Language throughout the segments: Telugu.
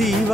శివాలయాలు.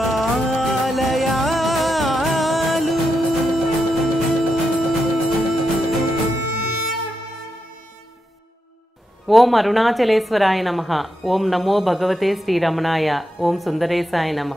ఓం అరుణాచలేశ్వరాయ నమ. ఓం నమో భగవతే శ్రీరమణాయ. ఓం సుందరేశాయ నమ.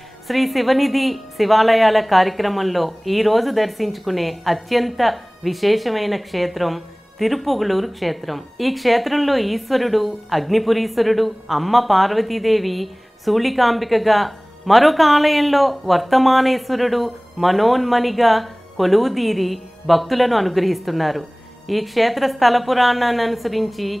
శ్రీ శివనిధి శివాలయాల కార్యక్రమంలో ఈరోజు దర్శించుకునే అత్యంత విశేషమైన క్షేత్రం తిరుపుగులూరు క్షేత్రం. ఈ క్షేత్రంలో ఈశ్వరుడు అగ్నిపురీశ్వరుడు అమ్మ పార్వతీదేవి శూళికాంబికగా మరొక ఆలయంలో వర్తమానేశ్వరుడు మనోన్మణిగా కొలువుదీరి భక్తులను అనుగ్రహిస్తున్నారు. ఈ క్షేత్ర స్థల పురాణాన్ని అనుసరించి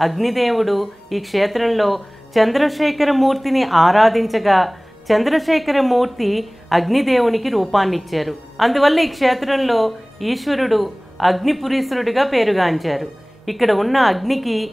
అగ్నిదేవుడు ఈ క్షేత్రంలో చంద్రశేఖరమూర్తిని ఆరాధించగా చంద్రశేఖరమూర్తి అగ్నిదేవునికి రూపాన్నిచ్చారు. అందువల్ల ఈ క్షేత్రంలో ఈశ్వరుడు అగ్నిపురీశ్వరుడిగా పేరుగాంచారు. ఇక్కడ ఉన్న అగ్నికి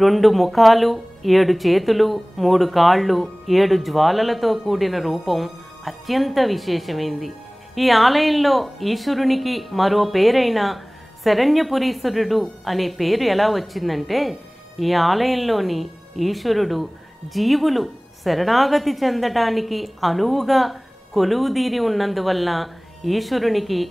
రెండు ముఖాలు ఏడు చేతులు మూడు కాళ్ళు ఏడు జ్వాలలతో కూడిన రూపం అత్యంత విశేషమైంది. ఈ ఆలయంలో ఈశ్వరునికి మరో పేరైన శరణ్యపురీశ్వరుడు అనే పేరు ఎలా వచ్చిందంటే ఈ ఆలయంలోని ఈశ్వరుడు జీవులు శరణాగతి చెందటానికి అనువుగా కొలువుదీరి ఉన్నందువల్ల ఈశ్వరునికి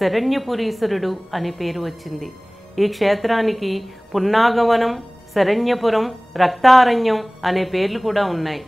శరణ్యపురీశ్వరుడు అనే పేరు వచ్చింది. ఈ క్షేత్రానికి పున్నాగవనం శరణ్యపురం రక్తారణ్యం అనే పేర్లు కూడా ఉన్నాయి.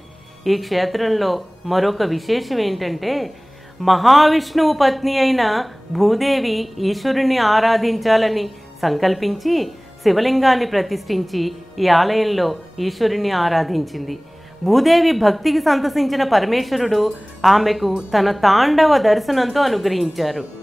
ఈ క్షేత్రంలో మరొక విశేషం ఏంటంటే మహావిష్ణువు పత్ని అయిన భూదేవి ఈశ్వరుణ్ణి ఆరాధించాలని సంకల్పించి శివలింగాన్ని ప్రతిష్ఠించి ఈ ఆలయంలో ఈశ్వరుణ్ణి ఆరాధించింది. భూదేవి భక్తికి సంతసించిన పరమేశ్వరుడు ఆమెకు తన తాండవ దర్శనంతో అనుగ్రహించారు.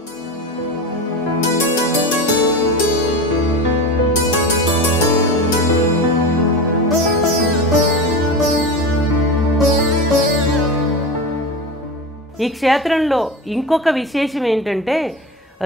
ఈ క్షేత్రంలో ఇంకొక విశేషం ఏంటంటే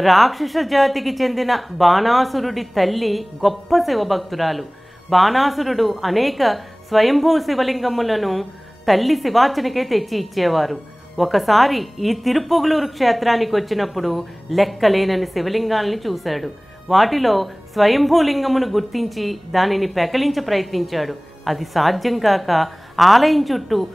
రాక్షస జాతికి చెందిన బాణాసురుడి తల్లి గొప్ప శివభక్తురాలు. బాణాసురుడు అనేక స్వయంభూ శివలింగములను తల్లి శివార్చనకే తెచ్చి ఇచ్చేవారు. ఒకసారి ఈ తిరుపుగులూరు క్షేత్రానికి వచ్చినప్పుడు లెక్కలేనని శివలింగాల్ని చూశాడు. వాటిలో స్వయంభూలింగమును గుర్తించి దానిని పెకలించ ప్రయత్నించాడు. అది సాధ్యం కాక ఆలయం చుట్టూ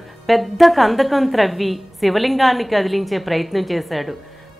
పెద్ద కందకం త్రవ్వి శివలింగాన్ని కదిలించే ప్రయత్నం చేశాడు.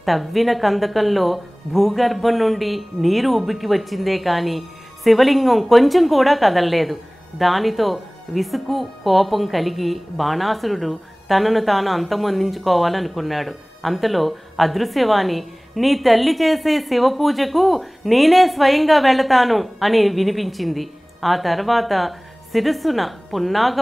తవ్విన కందకంలో భూగర్భం నుండి నీరు ఉబ్బికి వచ్చిందే కానీ శివలింగం కొంచెం కూడా కదలలేదు. దానితో విసుకు కోపం కలిగి బాణాసురుడు తనను తాను అంతమొందించుకోవాలనుకున్నాడు. అంతలో అదృశ్యవాణి నీ తల్లి చేసే శివపూజకు నేనే స్వయంగా వెళతాను అని వినిపించింది. ఆ తర్వాత శిరస్సున పున్నాగ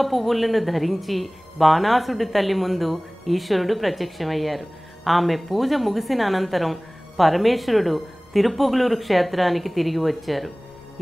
పువ్వులను ధరించి బాణాసుడి తల్లి ముందు ఈశ్వరుడు ప్రత్యక్షమయ్యారు. ఆమె పూజ ముగిసిన అనంతరం పరమేశ్వరుడు తిరుపుగులూరు క్షేత్రానికి తిరిగి వచ్చారు.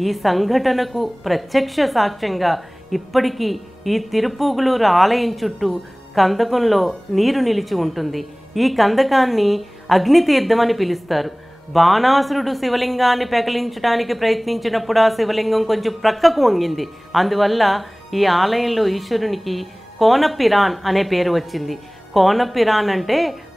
ఈ సంఘటనకు ప్రత్యక్ష సాక్ష్యంగా ఇప్పటికీ ఈ తిరుపుగులూరు ఆలయం చుట్టూ కందకంలో నీరు నిలిచి ఉంటుంది. ఈ కందకాన్ని అగ్నితీర్థం అని పిలుస్తారు. బాణాసురుడు శివలింగాన్ని పెకలించడానికి ప్రయత్నించినప్పుడు ఆ శివలింగం కొంచెం ప్రక్కకు వంగింది. అందువల్ల ఈ ఆలయంలో ఈశ్వరునికి కోనపిరాన్ అనే పేరు వచ్చింది. కోనపిరాన్ అంటే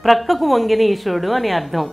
ప్రక్కకు వంగిన ఈశ్వరుడు అని అర్థం.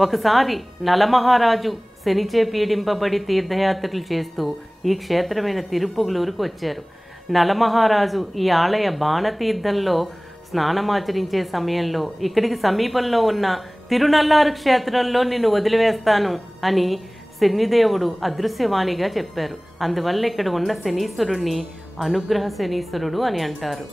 ఒకసారి నలమహారాజు శనిచే పీడింపబడి తీర్థయాత్రలు చేస్తూ ఈ క్షేత్రమైన తిరుపుగులూరుకు వచ్చారు. నలమహారాజు ఈ ఆలయ బాణతీర్థంలో స్నానమాచరించే సమయంలో ఇక్కడికి సమీపంలో ఉన్న తిరునల్లారు క్షేత్రంలో నిన్ను వదిలివేస్తాను అని శనిదేవుడు అదృశ్యవాణిగా చెప్పారు. అందువల్ల ఇక్కడ ఉన్న శనీశ్వరుణ్ణి అనుగ్రహ శనీశ్వరుడు అని అంటారు.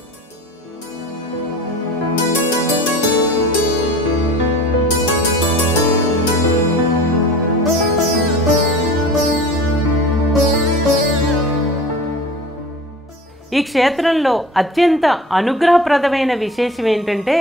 ఈ క్షేత్రంలో అత్యంత అనుగ్రహప్రదమైన విశేషం ఏంటంటే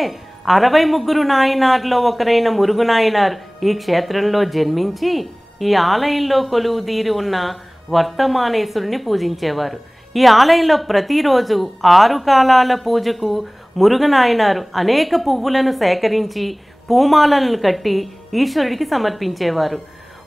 అరవై ముగ్గురు నాయనార్లో ఒకరైన మురుగు నాయనార్ ఈ క్షేత్రంలో జన్మించి ఈ ఆలయంలో కొలువు తీరి ఉన్న వర్తమానేశ్వరుని పూజించేవారు. ఈ ఆలయంలో ప్రతిరోజు ఆరు కాలాల పూజకు మురుగనాయనారు అనేక పువ్వులను సేకరించి పూమాలలను కట్టి ఈశ్వరుడికి సమర్పించేవారు.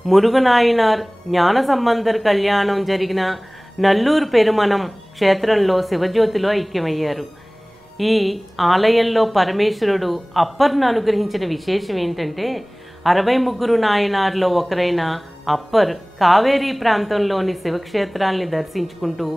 మురుగనాయనార్ జ్ఞాన సంబంధర్ కళ్యాణం జరిగిన నల్లూరు పెరుమనం క్షేత్రంలో శివజ్యోతిలో ఐక్యమయ్యారు. ఈ ఆలయంలో పరమేశ్వరుడు అప్పర్ను అనుగ్రహించిన విశేషం ఏంటంటే అరవై ముగ్గురు నాయనార్లో ఒకరైన అప్పర్ కావేరీ ప్రాంతంలోని శివక్షేత్రాల్ని దర్శించుకుంటూ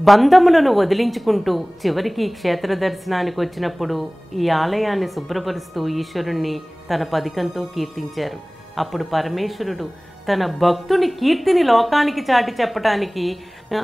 బంధములను వదిలించుకుంటూ చివరికి క్షేత్ర దర్శనానికి వచ్చినప్పుడు ఈ ఆలయాన్ని శుభ్రపరుస్తూ ఈశ్వరుణ్ణి తన పదికంతో కీర్తించారు. అప్పుడు పరమేశ్వరుడు తన భక్తుని కీర్తిని లోకానికి చాటి చెప్పటానికి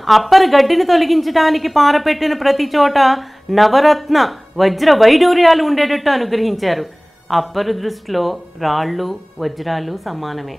అప్పర్ గడ్డిని తొలగించడానికి పారపెట్టిన ప్రతి చోట నవరత్న వజ్ర వైడూర్యాలు ఉండేటట్టు అనుగ్రహించారు. అప్పరు దృష్టిలో రాళ్ళు వజ్రాలు సమానమే.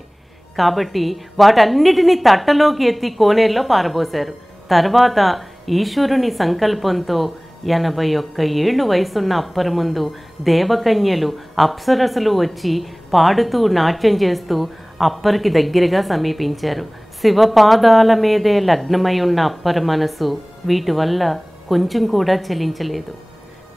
కాబట్టి వాటన్నిటినీ తట్టలోకి ఎత్తి కోనేరులో పారబోశారు. తర్వాత ఈశ్వరుని సంకల్పంతో ఎనభై ఒక్క ఏళ్ళు వయసున్న అప్పరు ముందు దేవకన్యలు అప్సరసులు వచ్చి పాడుతూ నాట్యం చేస్తూ అప్పరికి దగ్గరగా సమీపించారు. శివపాదాల మీదే లగ్నమై ఉన్న అప్పర మనసు వీటి వల్ల కొంచెం కూడా చెలించలేదు.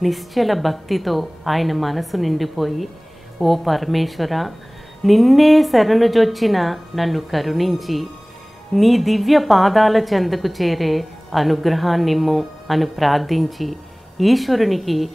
నిశ్చల భక్తితో ఆయన మనసు నిండిపోయి ఓ పరమేశ్వర నిన్నే శరణుజొచ్చిన నన్ను కరుణించి నీ దివ్య పాదాల చెందకు చేరే అనుగ్రహాన్నిమ్ము అని ప్రార్థించి ఈశ్వరునికి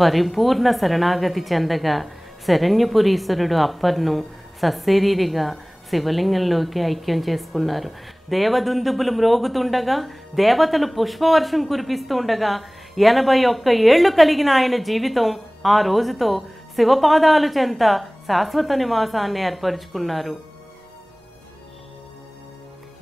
పరిపూర్ణ శరణాగతి చెందగా శరణ్యపురీశ్వరుడు అప్పర్ను సశరీరిగా శివలింగంలోకి ఐక్యం చేసుకున్నారు. దేవదుందుబులు మ్రోగుతుండగా దేవతలు పుష్పవర్షం కురిపిస్తూ ఉండగా ఎనభై ఒక్క ఏళ్ళు కలిగిన ఆయన జీవితం ఆ రోజుతో శివపాదాలు చెంత శాశ్వత నివాసాన్ని ఏర్పరచుకున్నారు.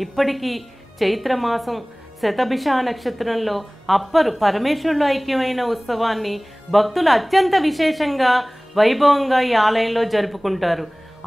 ఇప్పటికీ చైత్రమాసం శతభిష నక్షత్రంలో అప్పరు పరమేశ్వరుడు ఐక్యమైన ఉత్సవాన్ని భక్తులు అత్యంత విశేషంగా వైభవంగా ఈ ఆలయంలో జరుపుకుంటారు.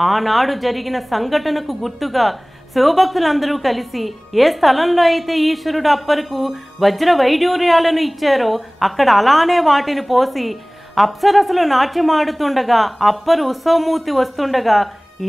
ఆనాడు జరిగిన సంఘటనకు గుర్తుగా శివభక్తులందరూ కలిసి ఏ స్థలంలో అయితే ఈశ్వరుడు అప్పరకు వజ్ర వైడూర్యాలను ఇచ్చారో అక్కడ అలానే వాటిని పోసి అప్సరసలు నాట్యమాడుతుండగా అప్పరు ఉత్సవమూర్తి వస్తుండగా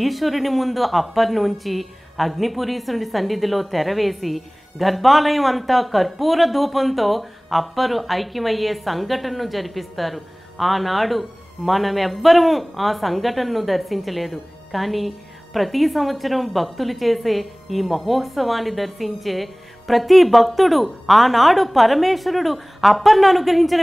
ఈశ్వరుని ముందు అప్పర్ నుంచి అగ్నిపురీసుని సన్నిధిలో తెరవేసి గర్భాలయం అంతా కర్పూర ధూపంతో అప్పరు ఐక్యమయ్యే సంఘటనను జరిపిస్తారు. ఆనాడు మనమెవ్వరము ఆ సంఘటనను దర్శించలేదు. కానీ ప్రతి సంవత్సరం భక్తులు చేసే ఈ మహోత్సవాన్ని దర్శించే ప్రతి భక్తుడు ఆనాడు పరమేశ్వరుడు అప్పర్ను అనుగ్రహించిన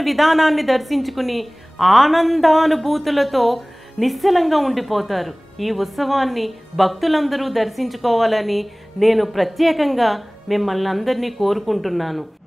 విధానాన్ని దర్శించుకుని ఆనందానుభూతులతో నిశ్చలంగా ఉండిపోతారు. ఈ ఉత్సవాన్ని భక్తులందరూ దర్శించుకోవాలని నేను ప్రత్యేకంగా మిమ్మల్ని అందరినీ కోరుకుంటున్నాను.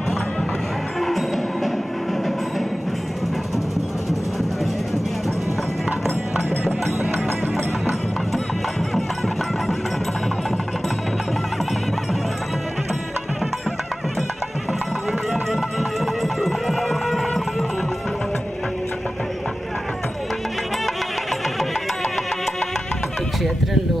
క్షేత్రంలో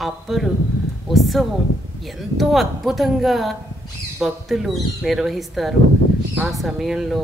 అప్పరు ఉత్సవం ఎంతో అద్భుతంగా భక్తులు నిర్వహిస్తారు. ఆ సమయంలో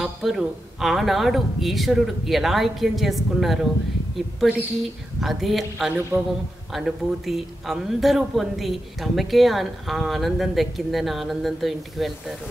అప్పరు ఆనాడు ఈశ్వరుడు ఎలా ఐక్యం చేసుకున్నారో ఇప్పటికీ అదే అనుభవం అనుభూతి అందరూ పొంది తమకే ఆ- ఆ ఆనందం దక్కిందని ఆనందంతో ఇంటికి వెళ్తారు.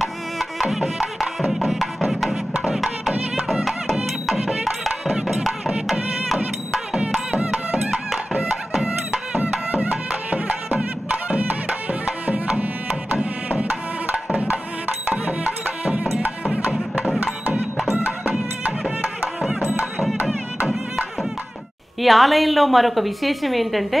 ఈ ఆలయంలో మరొక విశేషం ఏంటంటే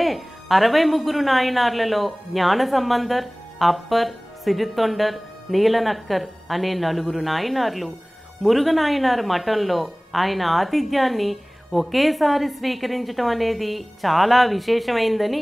అరవై ముగ్గురు నాయనార్లలో జ్ఞాన సంబంధర్ అప్పర్ సిరితొండర్ నీలనక్కర్ అనే నలుగురు నాయనార్లు మురుగనాయనార్ మఠంలో ఆయన ఆతిథ్యాన్ని ఒకేసారి స్వీకరించడం అనేది చాలా విశేషమైందని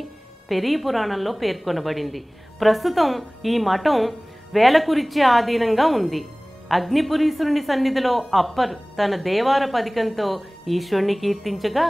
పెరీ పురాణంలో పేర్కొనబడింది. ప్రస్తుతం ఈ మఠం వేలకురిచ్చే ఆధీనంగా ఉంది. అగ్నిపురీశ్వరుని సన్నిధిలో అప్పర్ తన దేవార పదికంతో ఈశ్వరుని కీర్తించగా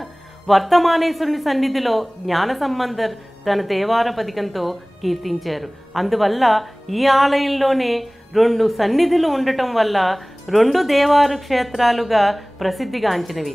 వర్తమానేశ్వరుని సన్నిధిలో జ్ఞాన సంబంధర్ తన దేవార పథికంతో కీర్తించారు. అందువల్ల ఈ ఆలయంలోనే రెండు సన్నిధులు ఉండటం వల్ల రెండు దేవారు క్షేత్రాలుగా ప్రసిద్ధిగాంచినవి.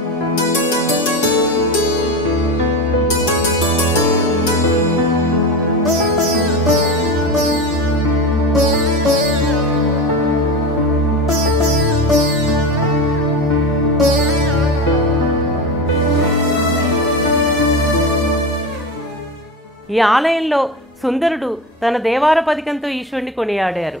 ఈ ఆలయంలో సుందరుడు తన దేవార పదికంతో ఈశ్వరుని కొనియాడారు.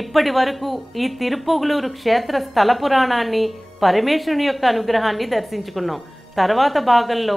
ఇప్పటి వరకు ఈ తిరుపుగులూరు క్షేత్ర స్థల పురాణాన్ని పరమేశ్వరుని యొక్క అనుగ్రహాన్ని దర్శించుకున్నాం. తర్వాత భాగంలో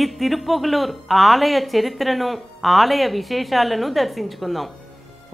ఈ తిరుపొగులూరు ఆలయ చరిత్రను ఆలయ విశేషాలను దర్శించుకుందాం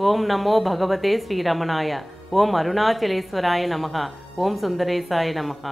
ఓం నమో భగవతే శ్రీరమణాయ ఓం అరుణాచలేశ్వరాయ నమ. ఓం సుందరేశాయ నమః.